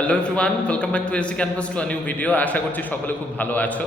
Hello everyone welcome back to AC canvas to new video আশা করছি সকলে খুব ভালো আছো।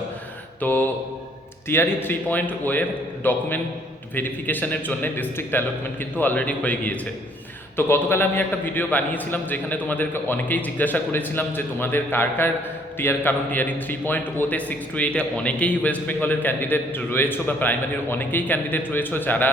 তো টিআরই থ্রি পয়েন্ট ওয়ের ডকুমেন্ট ভেরিফিকেশনের জন্য ডিস্ট্রিক্ট অ্যালটমেন্ট কিন্তু অলরেডি হয়ে গিয়েছে। তো গতকাল আমি একটা ভিডিও বানিয়েছিলাম যেখানে তোমাদেরকে অনেকেই জিজ্ঞাসা করেছিলাম যে তোমাদের কার কার টিআর কারণ টিআরই থ্রি পয়েন্ট ওতে সিক্স টু এইটে অনেকেই ওয়েস্ট বেঙ্গলের ক্যান্ডিডেট রয়েছে বা প্রাইমারির অনেকেই ক্যান্ডিডেট রয়েছে যারা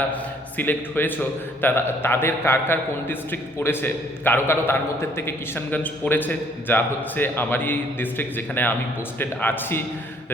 সিলেক্ট হয়েছো, তারা, তাদের কার কার কোন ডিস্ট্রিক্ট পড়েছে, কারও কারও তার মধ্যে থেকে কিষানগঞ্জ পড়েছে, যা হচ্ছে আমারই ডিস্ট্রিক্ট যেখানে আমি পোস্টেড আছি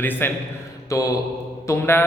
রিসেন্ট তো তোমরা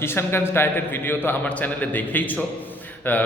কিষানগঞ্জ ডায়েটের ভিডিও তো আমার চ্যানেলে দেখেইছো।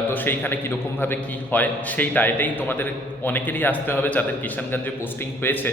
তো সেইখানে কীরকমভাবে কি হয়, সেই ডায়েটেই তোমাদের অনেকেরই আসতে হবে যাদের কিষানগঞ্জে পোস্টিং হয়েছে।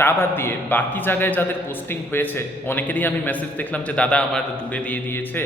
তা বাদ দিয়ে বাকি জায়গায় যাদের পোস্টিং হয়েছে, অনেকেরই আমি মেসেজ দেখলাম যে, দাদা, আমার দূরে দিয়ে দিয়েছে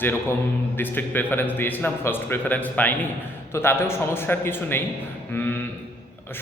যেরকম ডিস্ট্রিক্ট প্রেফারেন্স দিয়েছিলাম ফার্স্ট প্রেফারেন্স পাইনি। তো তাতেও সমস্যার কিছু নেই।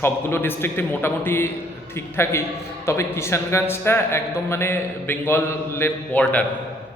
সবগুলো ডিস্ট্রিক্টে মোটামুটি ঠিকঠাকই, তবে কিষানগঞ্জটা একদম মানে বেঙ্গলের বর্ডার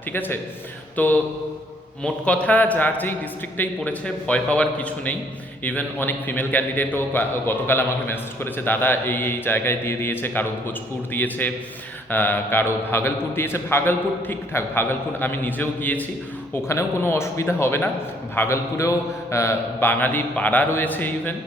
ঠিক আছে? তো মোট কথা, যার যেই ডিস্ট্রিক্টেই পড়েছে, ভয় পাওয়ার কিছু নেই। ইভেন অনেক ফিমেল ক্যান্ডিডেটও গতকাল আমাকে মেসেজ করেছে, দাদা, এই এই জায়গায় দিয়ে দিয়েছে, কারও ভোজপুর দিয়েছে কারও ভাগলপুর দিয়েছে। ভাগলপুর ঠিকঠাক ভাগলপুর আমি নিজেও গিয়েছি, ওখানেও কোনো অসুবিধা হবে না। ভাগলপুরেও বাঙালি পাড়া রয়েছে ইভেন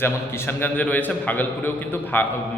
যেমন কিষানগঞ্জে রয়েছে, ভাগলপুরেও কিন্তু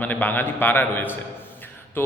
মানে বাঙালি পাড়া রয়েছে। তো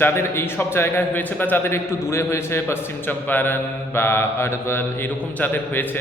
যাদের এই সব জায়গায় হয়েছে বা যাদের একটু দূরে হয়েছে, পশ্চিম চম্পারণ বা আরবল, এরকম যাদের হয়েছে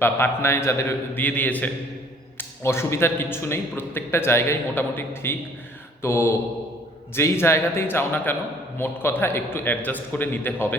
বা পাটনায় যাদের দিয়ে দিয়েছে, অসুবিধার কিচ্ছু নেই, প্রত্যেকটা জায়গায় মোটামুটি ঠিক। তো যেই জায়গাতেই চাও না কেন, মোট কথা একটু অ্যাডজাস্ট করে নিতে হবে।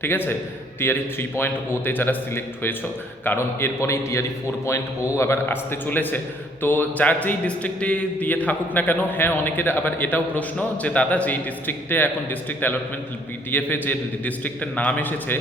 ঠিক আছে? টিআরই থ্রি পয়েন্ট ওতে যারা সিলেক্ট হয়েছো, কারণ এরপরেই টিআরই ফোর পয়েন্ট ও আবার আসতে চলেছে। তো যার যেই ডিস্ট্রিক্টে দিয়ে থাকুক না কেন হ্যাঁ অনেকের আবার এটাও প্রশ্ন যে, দাদা, যেই ডিস্ট্রিক্টে এখন ডিস্ট্রিক্ট অ্যালটমেন্ট বিডিএফে যে ডিস্ট্রিক্টের নাম এসেছে,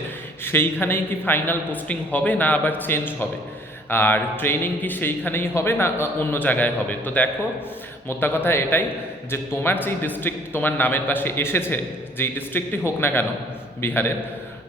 সেইখানেই কি ফাইনাল পোস্টিং হবে না আবার চেঞ্জ হবে? আর ট্রেনিং কি সেইখানেই হবে না অন্য জায়গায় হবে? তো দেখো, মোদ্দা কথা এটাই যে, তোমার যেই ডিস্ট্রিক্ট তোমার নামের পাশে এসেছে, যেই ডিস্ট্রিক্টই হোক না কেন, বিহারের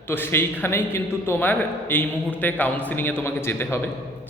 তো সেইখানেই কিন্তু তোমার এই মুহূর্তে কাউন্সিলিংয়ে তোমাকে যেতে হবে।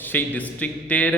সেই ডিস্ট্রিক্টের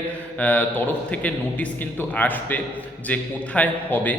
তরফ থেকে নোটিশ কিন্তু আসবে যে কোথায় হবে,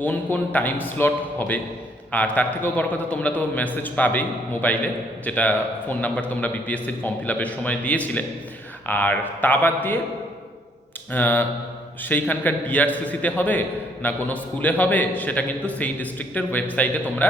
কোন কোন টাইম স্লট হবে। আর তার থেকেও বড় কথা, তোমরা তো মেসেজ পাবেই মোবাইলে যেটা ফোন নাম্বার তোমরা বিপিএসসির ফর্ম ফিল আপের সময় দিয়েছিলে। আর তা বাদ দিয়ে সেইখানকার ডিআরসিসিতে হবে, না কোনো স্কুলে হবে, সেটা কিন্তু সেই ডিস্ট্রিক্টের ওয়েবসাইটে তোমরা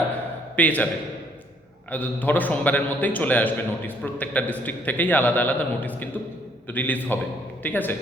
পেয়ে যাবে। ধরো সোমবারের মধ্যেই চলে আসবে নোটিশ প্রত্যেকটা ডিস্ট্রিক্ট থেকেই আলাদা আলাদা নোটিশ কিন্তু রিলিজ হবে, ঠিক আছে?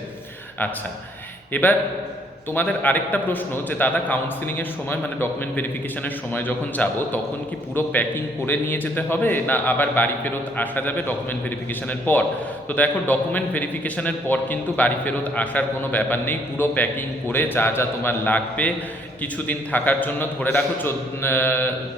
আচ্ছা এবার তোমাদের আরেকটা প্রশ্ন যে, দাদা কাউন্সিলিংয়ের সময় মানে ডকুমেন্ট ভেরিফিকেশনের সময় যখন যাব, তখন কি পুরো প্যাকিং করে নিয়ে যেতে হবে, না আবার বাড়ি ফেরত আসা যাবে ডকুমেন্ট ভেরিফিকেশনের পর? তো দেখো ডকুমেন্ট ভেরিফিকেশনের পর কিন্তু বাড়ি ফেরত আসার কোনো ব্যাপার নেই, পুরো প্যাকিং করে যা যা তোমার লাগবে, কিছুদিন থাকার জন্য ধরে রাখো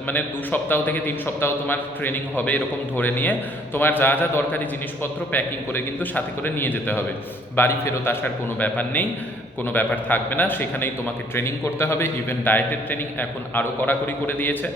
মানে দু সপ্তাহ থেকে তিন সপ্তাহ তোমার ট্রেনিং হবে এরকম ধরে নিয়ে, তোমার যা যা দরকারি জিনিসপত্র প্যাকিং করে কিন্তু সাথে করে নিয়ে যেতে হবে। বাড়ি ফেরত আসার কোনো ব্যাপার নেই। কোনো ব্যাপার থাকবে না। সেখানেই তোমাকে ট্রেনিং করতে হবে। ইভেন ডায়েটের ট্রেনিং এখন আরও কড়াকড়ি করে দিয়েছে।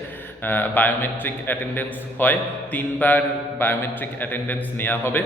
বায়োমেট্রিক অ্যাটেন্ডেন্স হয়। তিনবার বায়োমেট্রিক অ্যাটেন্ডেন্স নেওয়া হবে।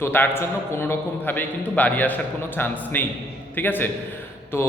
তো তার জন্য কোনো রকমভাবেই কিন্তু বাড়ি আসার কোনো চান্স নেই। ঠিক আছে? তো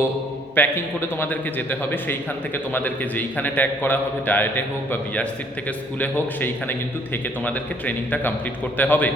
প্যাকিং করে তোমাদেরকে যেতে হবে। সেইখান থেকে তোমাদেরকে যেইখানে ট্যাগ করা হবে ডায়েটে হোক বা বিআরসির থেকে স্কুলে হোক, সেইখানে কিন্তু থেকে তোমাদেরকে ট্রেনিংটা কমপ্লিট করতে হবে।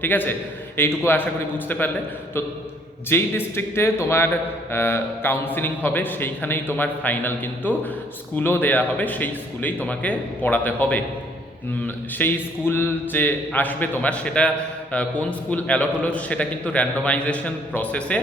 ঠিক আছে? এইটুকু আশা করি বুঝতে পারলে। তো যেই ডিস্ট্রিক্টে তোমার কাউন্সিলিং হবে, সেইখানেই তোমার ফাইনাল কিন্তু স্কুলও দেয়া হবে, সেই স্কুলেই তোমাকে পড়াতে হবে। সেই স্কুল যে আসবে তোমার, সেটা কোন স্কুল অ্যালট হলো, সেটা কিন্তু র্যান্ডমাইজেশন প্রসেসে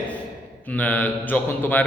যখন তোমার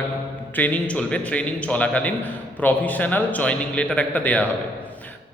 ট্রেনিং চলবে ট্রেনিং চলাকালীন প্রফেশনাল জয়নিং লেটার একটা দেয়া হবে।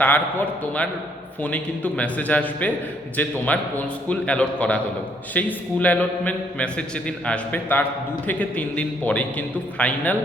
তারপর তোমার ফোনে কিন্তু মেসেজ আসবে যে তোমার কোন স্কুল অ্যালট করা হলো। সেই স্কুল অ্যালটমেন্ট মেসেজ যেদিন আসবে, তার দু থেকে তিন দিন পরেই কিন্তু ফাইনাল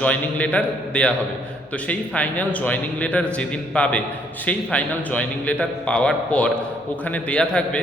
জয়নিং লেটার দেয়া হবে। তো সেই ফাইনাল জয়নিং লেটার যেদিন পাবে, সেই ফাইনাল জয়নিং লেটার পাওয়ার পর ওখানে দেয়া থাকবে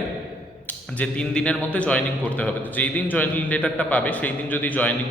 যে তিন দিনের মধ্যে জয়েনিং করতে হবে। তো যেই দিন জয়েনিং লেটারটা পাবে, সেই দিন যদি জয়েনিং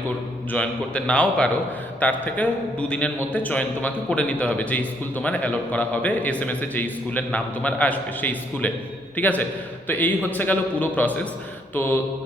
জয়েন করতে নাও পারো, তার থেকে দুদিনের মধ্যে জয়েন তোমাকে করে নিতে হবে। যেই স্কুল তোমার অ্যালট করা হবে এস এম এসে যেই স্কুলের নাম তোমার আসবে, সেই স্কুলে ঠিক আছে? তো এই হচ্ছে গেল পুরো প্রসেস তো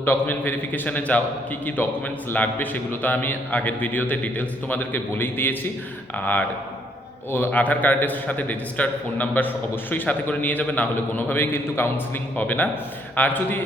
ডকুমেন্ট ভেরিফিকেশানে যাও, কি কি ডকুমেন্টস লাগবে সেগুলো তো আমি আগের ভিডিওতে ডিটেলস তোমাদেরকে বলেই দিয়েছি। আর ও, আধার কার্ডের সাথে রেজিস্টার্ড ফোন নাম্বার অবশ্যই সাথে করে নিয়ে যাবে, না হলে কোনোভাবেই কিন্তু কাউন্সিলিং হবে না। আর যদি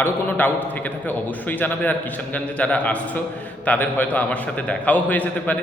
আরও কোনো ডাউট থেকে থাকে, অবশ্যই জানাবে। আর কিষানগঞ্জে যারা আসছো, তাদের হয়তো আমার সাথে দেখাও হয়ে যেতে পারে।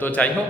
তো যাই হোক,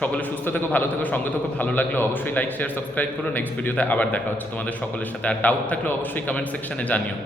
সকলে সুস্থ থেকো, ভালো থেকো, সঙ্গে থেকো, ভালো লাগলে অবশ্যই লাইক শেয়ার সাবস্ক্রাইব করো। নেক্সট ভিডিওতে আবার দেখা হচ্ছে তোমাদের সকলের সাথে। আর ডাউট থাকলে অবশ্যই কমেন্ট সেকশনে জানিও।